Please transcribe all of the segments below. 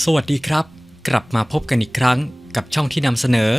สวัสดีครับ กลับมาพบกันอีกครั้งกับช่องที่นำเสนอ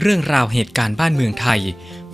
เรื่องราวเหตุการณ์บ้านเมืองไทย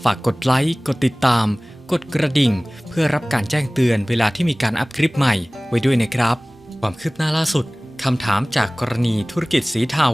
ฝากกดไลค์ กดติดตาม กดกระดิ่ง เพื่อรับการแจ้งเตือนเวลาที่มีการอัพคลิปใหม่ไว้ด้วยนะครับ ความคืบหน้าล่าสุดคำถามจากกรณีธุรกิจสีเทา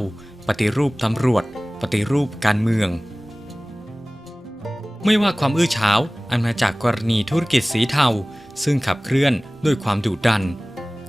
ปฏิรูปตำรวจ ปฏิรูปการเมือง ไม่ว่าความอื้อฉาวอันมาจากกรณีธุรกิจสีเทา ซึ่งขับเคลื่อนด้วยความดุดัน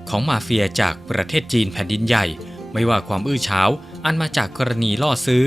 ของมาเฟียจากประเทศจีนแผ่นดินใหญ่ ไม่ว่าความอื้อฉาวอันมาจากกรณีล่อซื้อ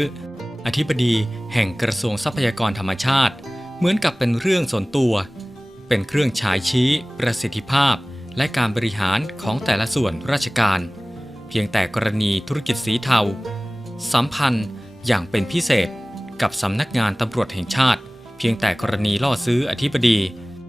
อธิบดีแห่งกระทรวงทรัพยากรธรรมชาติ เหมือนกับเป็นเรื่องส่วนตัว เป็นเครื่องฉายชี้ประสิทธิภาพ และการบริหารของแต่ละส่วนราชการ เพียงแต่กรณีธุรกิจสีเทา สัมพันธ์อย่างเป็นพิเศษกับสำนักงานตำรวจแห่งชาติ เพียงแต่กรณีล่อซื้ออธิบดี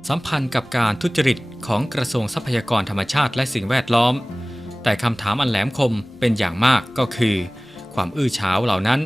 สัมพันธ์กับการทุจริต ของกระทรวงทรัพยากรธรรมชาติและสิ่งแวดล้อม แต่คำถามอันแหลมคมเป็นอย่างมากก็คือ ความอื้อฉาวเหล่านั้น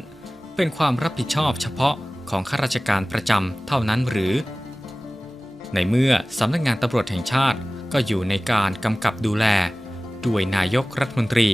เป็นความรับผิดชอบเฉพาะของข้าราชการประจำเท่านั้นหรือ ในเมื่อสำนักงานตำรวจแห่งชาติก็อยู่ในการกำกับดูแล ด้วยนายกรัฐมนตรี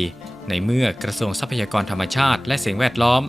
ในเมื่อกระทรวงทรัพยากรธรรมชาติและสิ่งแวดล้อม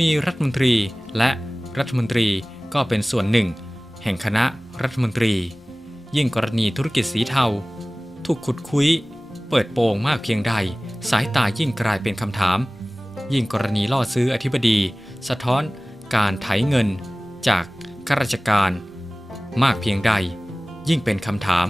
มีรัฐมนตรีและรัฐมนตรีก็เป็นส่วนหนึ่ง แห่งคณะรัฐมนตรี ยิ่งกรณีธุรกิจสีเทา ถูกขุดคุย เปิดโปงมากเพียงใด สายตายิ่งกลายเป็นคำถาม ยิ่งกรณีล่อซื้ออธิบดี สะท้อนการไถเงิน จากข้าราชการ มากเพียงใด ยิ่งเป็นคำถาม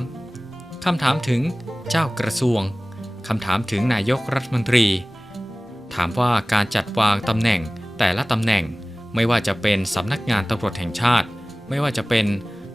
คำถามถึงเจ้ากระทรวงคำถามถึงนายกรัฐมนตรี ถามว่าการจัดวางตำแหน่งแต่ละตำแหน่งไม่ว่าจะเป็นสำนักงานตำรวจแห่งชาติ ไม่ว่าจะเป็น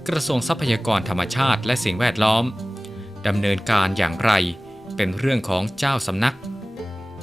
กระทรวงทรัพยากรธรรมชาติและสิ่งแวดล้อมดำเนินการอย่างไร เป็นเรื่องของเจ้าสำนัก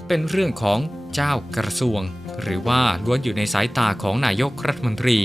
เป็นเรื่องของเจ้ากระทรวง หรือว่าล้วนอยู่ในสายตาของนายกรัฐมนตรี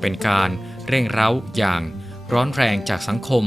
เป็นการเร่งเร้าอย่างร้อนแรงจากสังคม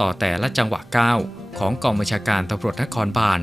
ต่อแต่ละจังหวะก้าวของกองบัญชาการตำรวจนครบาล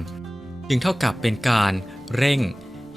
จึงเท่ากับเป็นการเร่ง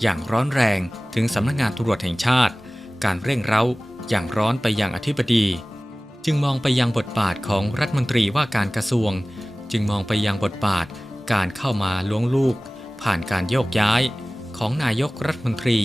อย่างร้อนแรงถึงสำนักงานตำรวจแห่งชาติ การเร่งเร้าอย่างร้อนไปยังอธิบดี จึงมองไปยังบทบาทของรัฐมนตรีว่าการกระทรวง จึงมองไปยังบทบาทการเข้ามาล้วงลูก ผ่านการโยกย้าย ของนายกรัฐมนตรี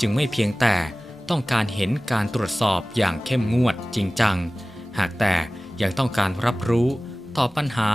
จึงไม่เพียงแต่ต้องการเห็นการตรวจสอบอย่างเข้มงวดจริงจัง หากแต่ยังต้องการรับรู้ต่อปัญหา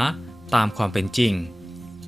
ตามความเป็นจริง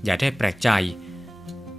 อย่าได้แปลกใจ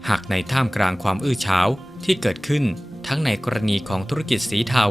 หากในท่ามกลางความอื้อฉาวที่เกิดขึ้นทั้งในกรณีของธุรกิจสีเทา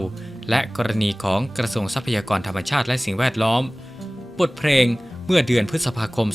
และกรณีของกระทรวงทรัพยากรธรรมชาติและสิ่งแวดล้อม บทเพลงเมื่อเดือนพฤษภาคม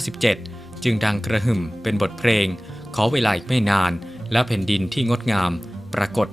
2557 จึงดังกระหึ่มเป็นบทเพลง ขอเวลาอีกไม่นาน และแผ่นดินที่งดงามปรากฏ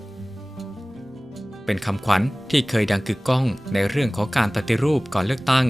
เป็นคำขวัญที่เคยดังกึกก้องในเรื่องของการปฏิรูปก่อนเลือกตั้ง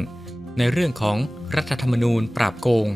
ในเรื่องของรัฐธรรมนูญปราบโกง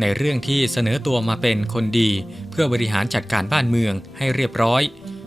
ในเรื่องที่เสนอตัวมาเป็นคนดี เพื่อบริหารจัดการบ้านเมืองให้เรียบร้อย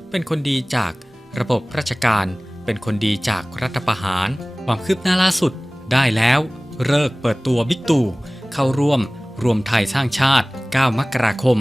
เป็นคนดีจาก ระบบราชการเป็นคนดีจากรัฐประหาร ความคืบหน้าล่าสุดได้แล้วเลิกเปิดตัวบิ๊กตู่เข้าร่วม รวมไทยสร้างชาติ 9 มกราคม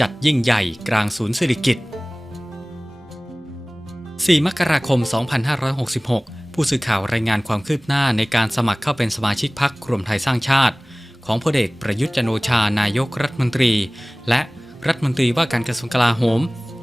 จัดยิ่งใหญ่กลางศูนย์เศรษฐกิจ4มกราคม 2566 ผู้สื่อข่าวรายงานความคืบหน้าในการสมัครเข้าเป็นสมาชิกพรรครวมไทยสร้างชาติ ของพลเอกประยุทธ์จันโอชานายกรัฐมนตรี และรัฐมนตรีว่าการกระทรวงกลาโหม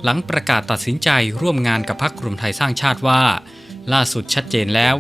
หลังประกาศตัดสินใจร่วมงานกับพรรครวมไทยสร้างชาติว่า ล่าสุดชัดเจนแล้ว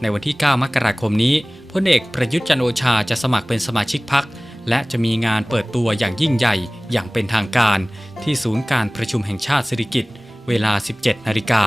ในวันที่ 9 มกราคมนี้พลเอกประยุทธ์จันโอชาจะสมัครเป็นสมาชิกพรรคและจะมีงานเปิดตัวอย่างยิ่งใหญ่อย่างเป็นทางการ ที่ศูนย์การประชุมแห่งชาติสิริกิติ์เวลา 17 นาฬิกา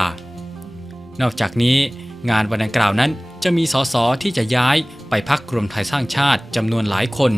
นอกจากนี้ งานวันดังกล่าวนั้นจะมีสสที่จะย้ายไปพักรวมไทยสร้างชาติจำนวนหลายคน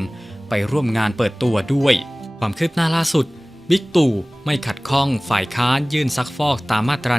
ไปร่วมงานเปิดตัวด้วย ความคืบหน้าล่าสุด บิ๊กตู่ไม่ขัดข้องฝ่ายค้านยื่นซักฟอกตามมาตรา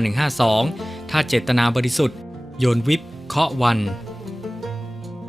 152 ถ้าเจตนาบริสุทธิ์ โยนวิปเคาะวัน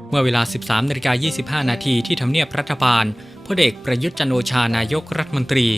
เมื่อเวลา 13นาฬิกา25 นาทีที่ทำเนียบรัฐบาลพลเอกประยุทธ์จันโอชานายกรัฐมนตรี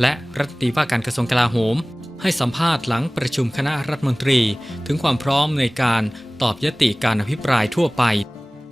และรัฐมนตรีว่าการกระทรวงกลาโหม ให้สัมภาษณ์หลังประชุมคณะรัฐมนตรี ถึงความพร้อมในการตอบยติการอภิปรายทั่วไป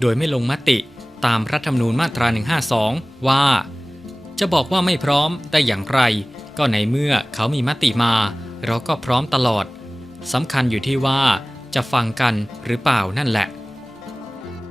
โดยไม่ลงมติตามรัฐธรรมนูญมาตรา 152 ว่า จะบอกว่าไม่พร้อมได้อย่างไร ก็ในเมื่อเขามีมติมา เราก็พร้อมตลอดสำคัญอยู่ที่ว่าจะฟังกันหรือเปล่านั่นแหละ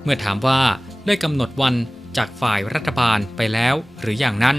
เมื่อถามว่าได้กำหนดวันจากฝ่ายรัฐบาลไปแล้วหรืออย่างนั้น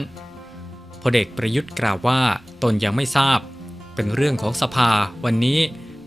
พลเอกประยุทธ์กล่าวว่าตนยังไม่ทราบ เป็นเรื่องของสภาวันนี้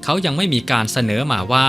เขายังไม่มีการเสนอมาว่า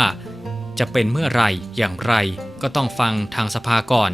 จะเป็นเมื่อไรอย่างไร ก็ต้องฟังทางสภาก่อน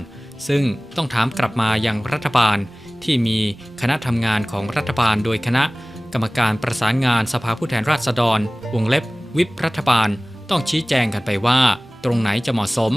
ซึ่งต้องถามกลับมายังรัฐบาล ที่มีคณะทำงานของรัฐบาลโดยคณะกรรมการประสานงานสภาผู้แทนราษฎร วงเล็บ วิปรัฐบาล ต้องชี้แจงกันไปว่า ตรงไหนจะเหมาะสม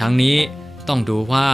ทั้งนี้ต้องดูว่า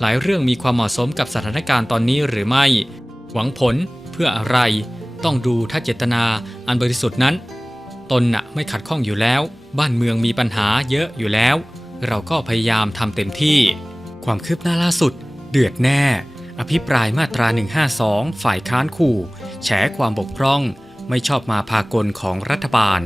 หลายเรื่องมีความเหมาะสมกับสถานการณ์ตอนนี้หรือไม่ หวังผลเพื่ออะไร ต้องดูถ้าเจตนาอันบริสุทธิ์นั้น ตนน่ะไม่ขัดข้องอยู่แล้ว บ้านเมืองมีปัญหาเยอะอยู่แล้ว เราก็พยายามทำเต็มที่ ความคืบหน้าล่าสุด เดือดแน่ อภิปรายมาตรา 152 ฝ่ายค้านขู่ แฉความบกพร่องไม่ชอบมาพากลของรัฐบาล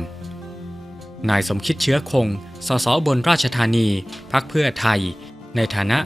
นายสมคิดเชื้อคง สสบนราชธานี พักเพื่อไทย ในฐานะ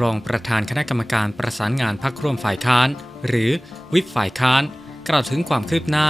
รองประธานคณะกรรมการประสานงานพักร่วมฝ่ายค้าน หรือวิปฝ่ายค้าน กล่าวถึงความคืบหน้า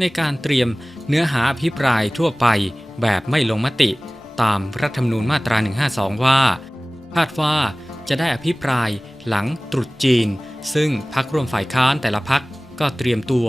ในการเตรียมเนื้อหาอภิปรายทั่วไปแบบไม่ลงมติ ตามรัฐธรรมนูญมาตรา 152 ว่าคาดว่า จะได้อภิปรายหลังตรุษจีน ซึ่งพักร่วมฝ่ายค้านแต่ละพักก็เตรียมตัว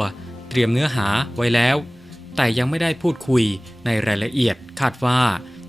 เตรียมเนื้อหาไว้แล้ว แต่ยังไม่ได้พูดคุยในรายละเอียดคาดว่า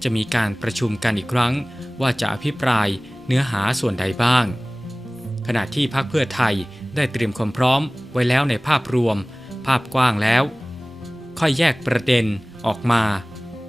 จะมีการประชุมกันอีกครั้ง ว่าจะอภิปรายเนื้อหาส่วนใดบ้าง ขณะที่พักเพื่อไทยได้เตรียมความพร้อมไว้แล้วในภาพรวม ภาพกว้างแล้ว ค่อยแยกประเด็นออกมา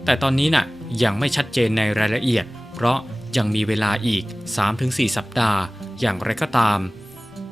แต่ตอนนี้น่ะยังไม่ชัดเจนในรายละเอียด เพราะ ยังมีเวลาอีก 3-4 สัปดาห์ อย่างไรก็ตาม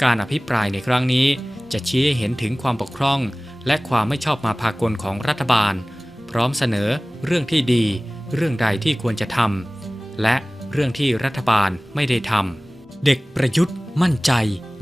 การอภิปรายในครั้งนี้จะชี้ให้เห็นถึงความบกพร่อง และความไม่ชอบมาพากลของรัฐบาล พร้อมเสนอเรื่องที่ดี เรื่องใดที่ควรจะทำและเรื่องที่รัฐบาลไม่ได้ทำเด็กประยุทธ์มั่นใจ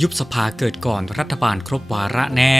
ยุบสภาเกิดก่อนรัฐบาลครบวาระแน่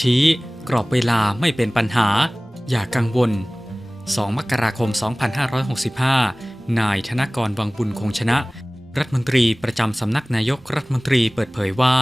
ชี้กรอบเวลาไม่เป็นปัญหา อย่ากังวล 2 มกราคม 2565 นายธนกรวังบุญคงชนะ รัฐมนตรีประจำสำนักนายกรัฐมนตรีเปิดเผยว่า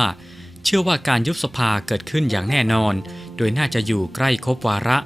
เชื่อว่าการยุบสภาเกิดขึ้นอย่างแน่นอน โดยน่าจะอยู่ใกล้ครบวาระ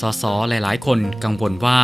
สสหลายๆ คนกังวลว่า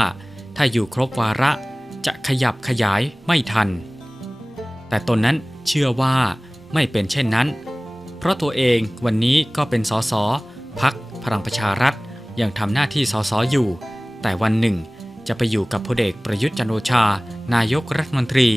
ถ้าอยู่ครบวาระจะขยับขยายไม่ทัน แต่ตนนั้นเชื่อว่าไม่เป็นเช่นนั้น เพราะตัวเองวันนี้ก็เป็นสสพักพลังประชารัฐยังทำหน้าที่สสอยู่ แต่วันหนึ่ง จะไปอยู่กับพลเอกประยุทธ์จันโอชา นายกรัฐมนตรี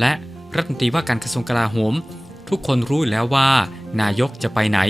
และรัฐมนตรีว่าการกระทรวงกลาโหม ทุกคนรู้อยู่แล้วว่า นายกจะไปไหน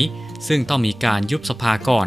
ซึ่งต้องมีการยุบสภาก่อน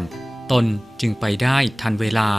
ตนจึงไปได้ทันเวลา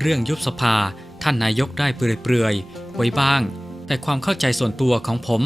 เรื่องยุบสภาท่านนายกได้เปลือยๆ ไว้บ้าง แต่ความเข้าใจส่วนตัวของผม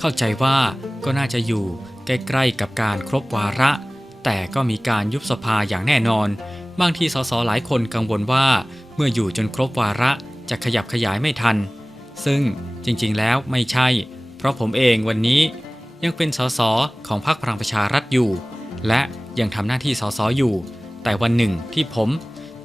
เข้าใจว่าก็น่าจะอยู่ใกล้ๆกับการครบวาระ แต่ก็มีการยุบสภาอย่างแน่นอน บางทีสสหลายคนกังวลว่า เมื่ออยู่จนครบวาระจะขยับขยายไม่ทัน ซึ่งจริงๆแล้วไม่ใช่ เพราะผมเองวันนี้ยังเป็นสสของพรรคพลังประชารัฐอยู่ และยังทำหน้าที่สสอยู่ แต่วันหนึ่งที่ผม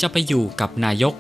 จะไปอยู่กับนายก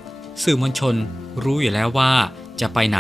สื่อมวลชนรู้อยู่แล้วว่าจะไปไหน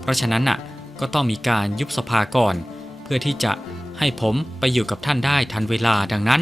เพราะฉะนั้นน่ะก็ต้องมีการยุบสภาก่อน เพื่อที่จะให้ผมไปอยู่กับท่านได้ทันเวลาดังนั้น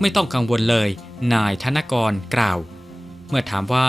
ไม่ต้องกังวลเลย นายธนกรกล่าว เมื่อถามว่า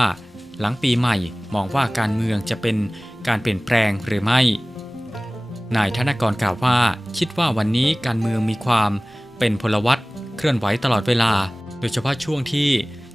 หลังปีใหม่มองว่าการเมืองจะเป็นการเปลี่ยนแปลงหรือไม่ นายธนกรกล่าวว่า คิดว่าวันนี้การเมืองมีความเป็นพลวัตเคลื่อนไหวตลอดเวลา โดยเฉพาะช่วงที่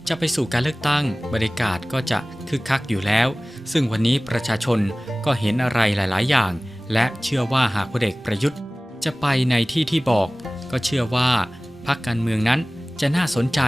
จะไปสู่การเลือกตั้งบรรยากาศก็จะคึกคักอยู่แล้ว ซึ่งวันนี้ประชาชนก็เห็นอะไรหลาย ๆ อย่าง และเชื่อว่าหากพลเอกประยุทธ์ จะไปในที่ที่บอก ก็เชื่อว่าพรรคการเมืองนั้นจะน่าสนใจ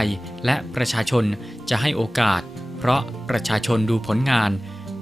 และประชาชนจะให้โอกาส เพราะประชาชนดูผลงาน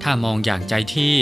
ถ้ามองอย่างใจที่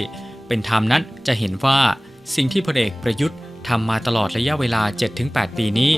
เป็นธรรมนั้นจะเห็นว่าสิ่งที่พลเอกประยุทธ์ทำมาตลอดระยะเวลา 7-8 ปีนี้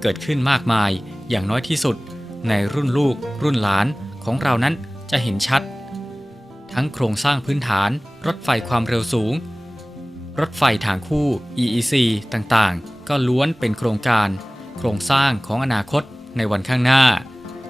เกิดขึ้นมากมายอย่างน้อยที่สุด ในรุ่นลูก รุ่นหลานของเรานั้นจะเห็นชัด ทั้งโครงสร้างพื้นฐาน รถไฟความเร็วสูง รถไฟทางคู่ EEC ต่างๆ ก็ล้วนเป็นโครงการ โครงสร้างของอนาคตในวันข้างหน้า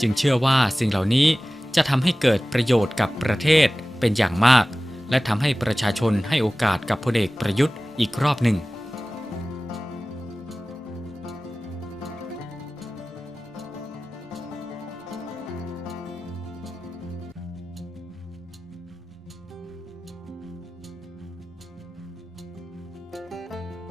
จึงเชื่อว่าสิ่งเหล่านี้ จะทำให้เกิดประโยชน์กับประเทศเป็นอย่างมาก และทำให้ประชาชนให้โอกาสกับพลเอกประยุทธ์อีกรอบหนึ่ง